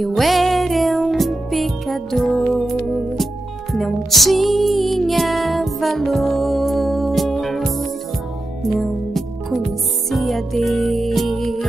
Eu era um pecador, não tinha valor, não conhecia Deus,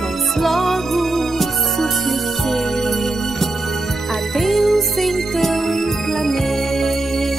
mas logo supliquei a Deus, então clamei: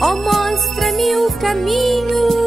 Oh, mostra-me o caminho.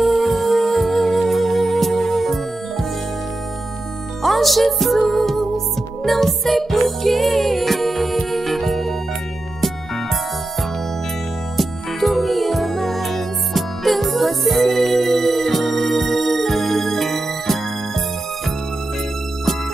Jesus, não sei porquê. Tu me amas tanto assim.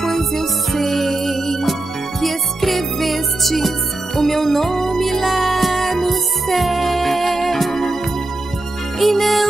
Pois eu sei que escrevestes o meu nome lá no céu e não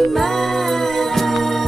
mais e mais.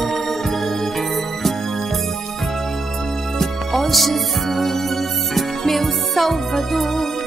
Ó Jesus, meu Salvador,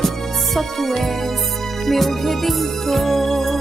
só Tu és meu Redentor.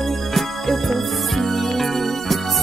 Eu confio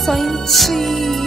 só em Ti.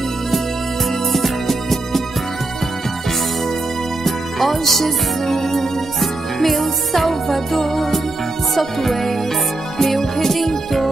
Ó Jesus, meu Salvador, só Tu és meu Redentor.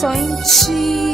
Só em Ti.